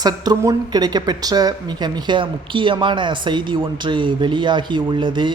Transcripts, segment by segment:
சற்று முன் கிடைக்கப்பெற்ற மிக மிக முக்கியமான செய்தி ஒன்று வெளியாகி உள்ளது.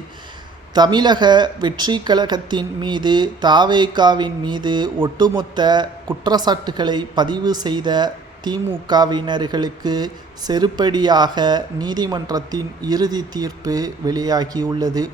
தமிழக வெற்றி கழகத்தின் மீது தாவேகாவின் மீது ஒட்டுமொத்த குற்றச்சாட்டுகளை பதிவு செய்த திமுகவினர்களுக்கு செருப்படியாக நீதிமன்றத்தின் இறுதி தீர்ப்பு வெளியாகியுள்ளது.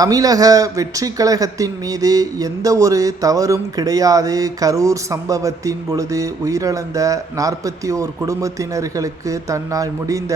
தமிழக வெற்றி கழகத்தின் மீது எந்த ஒரு தவறும் கிடையாது. கரூர் சம்பவத்தின் பொழுது உயிரிழந்த நாற்பத்தி ஓர் குடும்பத்தினர்களுக்கு தன்னால் முடிந்த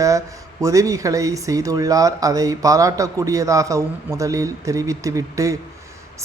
உதவிகளை செய்துள்ளார். அதை பாராட்டக்கூடியதாகவும் முதலில் தெரிவித்துவிட்டு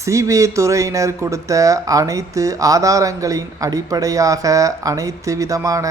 சிபிஐ துறையினர் கொடுத்த அனைத்து ஆதாரங்களின் அடிப்படையாக அனைத்து விதமான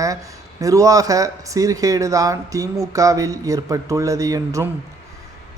நிர்வாக சீர்கேடுதான் திமுகவில் ஏற்பட்டுள்ளது என்றும்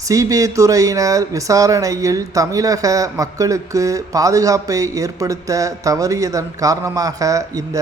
சிபிஐ துறையினர் விசாரணையில் தமிழக மக்களுக்கு பாதுகாப்பை ஏற்படுத்த தவறியதன் காரணமாக இந்த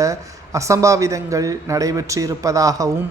அசம்பாவிதங்கள் நடைபெற்றிருப்பதாகவும்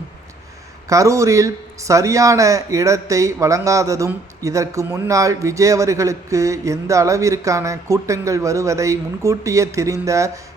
கரூரில் சரியான இடத்தை வழங்காததும் இதற்கு முன்னால் விஜய் அவர்களுக்கு எந்த அளவிற்கான கூட்டங்கள் வருவதை முன்கூட்டியே தெரிந்த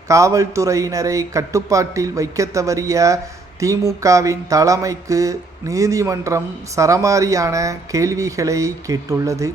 காவல்துறையினரை கட்டுப்பாட்டில் வைக்க தவறிய திமுகவின் தலைமைக்கு நீதிமன்றம் சரமாரியான கேள்விகளை கேட்டுள்ளது.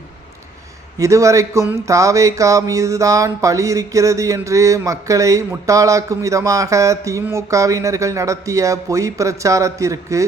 இதுவரைக்கும் தாவேகா மீதுதான் பழி இருக்கிறது என்று மக்களை முட்டாளாக்கும் விதமாக திமுகவினர்கள் நடத்திய பொய் பிரச்சாரத்திற்கு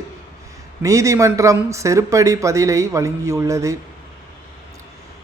நீதிமன்றம் செருப்படி பதிலை வழங்கியுள்ளது.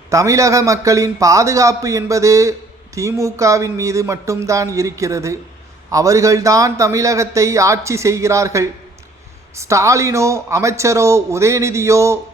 தமிழக மக்களின் பாதுகாப்பு என்பது திமுகவின் மீது மட்டும்தான் இருக்கிறது. அவர்கள்தான் தமிழகத்தை ஆட்சி செய்கிறார்கள். ஸ்டாலினோ அமைச்சரோ உதயநிதியோ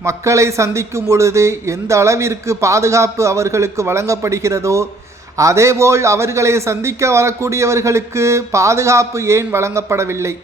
மக்களை சந்திக்கும் பொழுது எந்த அளவிற்கு பாதுகாப்பு அவர்களுக்கு வழங்கப்படுகிறதோ அதேபோல் அவர்களை சந்திக்க வரக்கூடியவர்களுக்கு பாதுகாப்பு ஏன் வழங்கப்படவில்லை?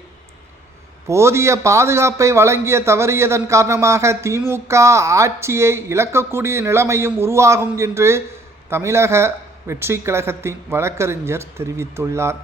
போதிய பாதுகாப்பை வழங்கிய தவறியதன் காரணமாக திமுக ஆட்சியை இழக்கக்கூடிய நிலைமையும் உருவாகும் என்று தமிழக வெற்றி கழகத்தின் வழக்கறிஞர் தெரிவித்துள்ளார்.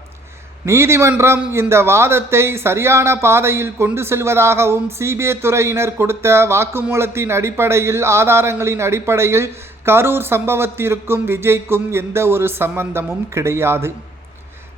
நீதிமன்றம் இந்த வாதத்தை சரியான பாதையில் கொண்டு செல்வதாகவும் சிபிஐ துறையினர் கொடுத்த வாக்குமூலத்தின் அடிப்படையில் ஆதாரங்களின் அடிப்படையில் கரூர் சம்பவத்திற்கும் விஜய்க்கும் எந்த ஒரு சம்பந்தமும் கிடையாது.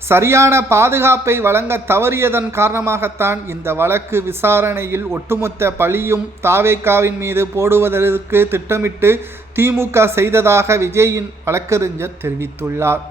சரியான பாதுகாப்பை வழங்க தவறியதன் காரணமாகத்தான் இந்த வழக்கு விசாரணையில் ஒட்டுமொத்த பழியும் தாவேக்காவின் மீது போடுவதற்கு திட்டமிட்டு திமுக செய்ததாக விஜயின் வழக்கறிஞர் தெரிவித்துள்ளார்.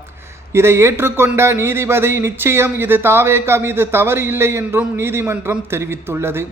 இதை ஏற்றுக்கொண்ட நீதிபதி நிச்சயம் இது தாவேகா மீது தவறு இல்லை என்றும் நீதிமன்றம் தெரிவித்துள்ளது.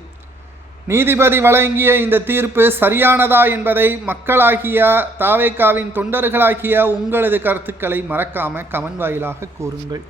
நீதிபதி வழங்கிய இந்த தீர்ப்பு சரியானதா என்பதை மக்களாகிய தாவேக்காவின் தொண்டர்களாகிய உங்களது கருத்துக்களை மறக்காம கமன் வாயிலாக கூறுங்கள்.